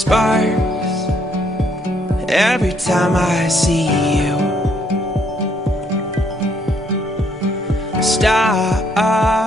sparks every time I see you. Stars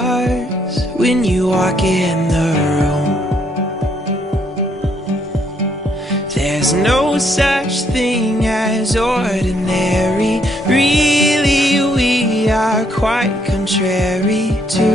when you walk in the room. There's no such thing as ordinary. Really, we are quite contrary to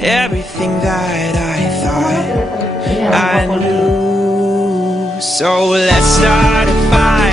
everything that I thought I knew. So let's start a fire.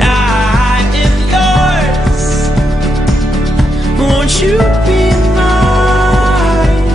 I am yours. Won't you be mine?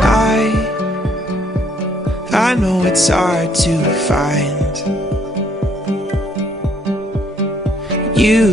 I I know it's hard to find you.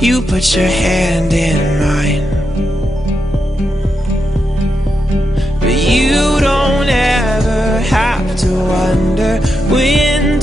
You put your hand in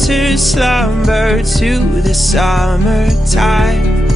winter slumber to the summertime.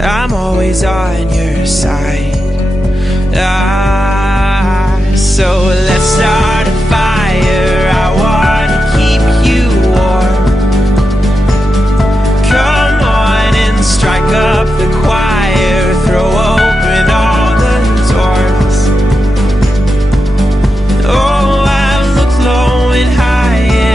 I'm always on your side.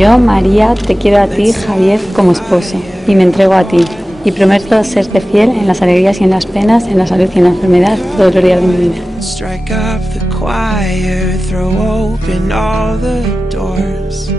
Yo, María, te quiero a ti, Javier, como esposo, y me entrego a ti, y prometo serte fiel en las alegrías y en las penas, en la salud y en la enfermedad, todos los días de mi vida. Strike up the choir, throw open all the doors.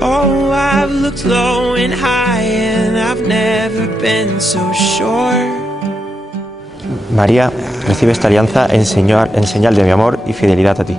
Oh, I've looked low and high, and I've never been so sure. María, recibe esta alianza en señal, en señal de mi amor y fidelidad a ti.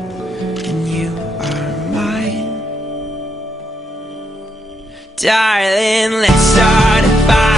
Darling, let's start a fire.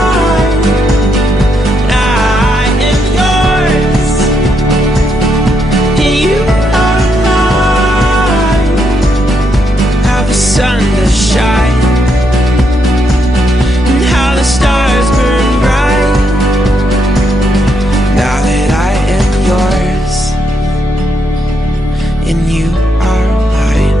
And you are mine.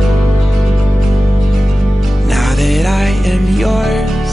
Now that I am yours,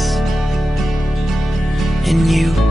and you